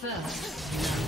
First,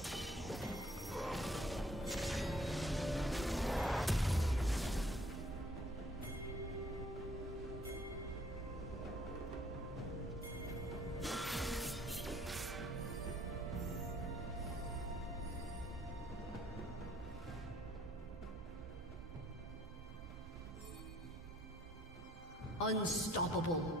Unstoppable.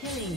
Killing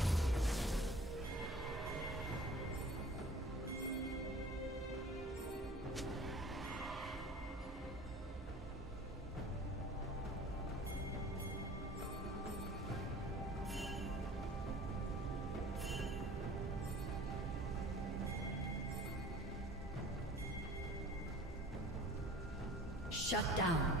Shut down.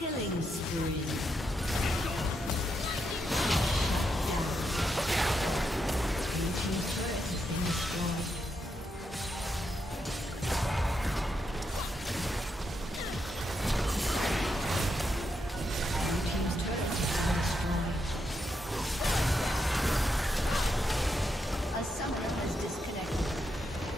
Killing spree.